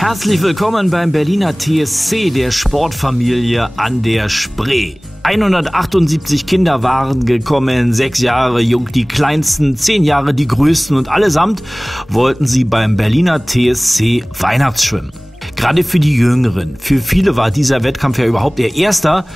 Herzlich willkommen beim Berliner TSC der Sportfamilie an der Spree. 178 Kinder waren gekommen, sechs Jahre jung die kleinsten, zehn Jahre die größten und allesamt wollten sie beim Berliner TSC Weihnachtsschwimmen. Gerade für die Jüngeren, für viele war dieser Wettkampf ja überhaupt ihr erster,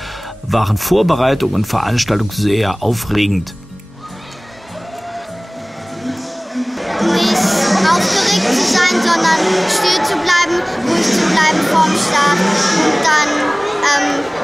waren Vorbereitung und Veranstaltung sehr aufregend. Nicht aufgeregt zu sein, sondern still zu bleiben,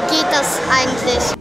geht das eigentlich.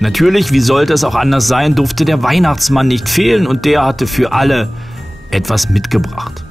Natürlich, wie sollte es auch anders sein, durfte der Weihnachtsmann nicht fehlen und der hatte für alle etwas mitgebracht.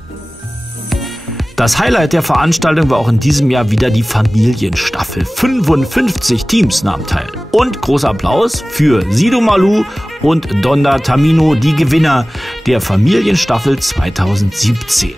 Das Highlight der Veranstaltung war auch in diesem Jahr wieder die Familienstaffel. 55 Teams nahmen teil. Und großer Applaus für Sido Malu und Donda Tamino, die Gewinner der Familienstaffel 2017.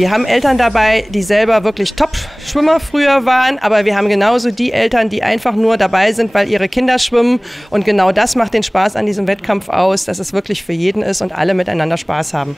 Wir haben Eltern dabei, die selber wirklich Top-Schwimmer früher waren, aber wir haben genauso die Eltern, die einfach nur dabei sind, weil ihre Kinder schwimmen. Und genau das macht den Spaß an diesem Wettkampf aus, dass es wirklich für jeden ist und alle miteinander Spaß haben.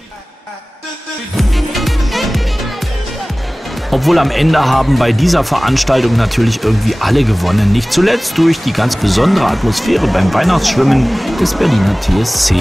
Obwohl am Ende haben bei dieser Veranstaltung natürlich irgendwie alle gewonnen. Nicht zuletzt durch die ganz besondere Atmosphäre beim Weihnachtsschwimmen des Berliner TSC,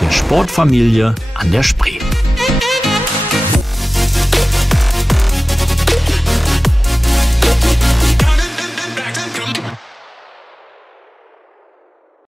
der Sportfamilie an der Spree.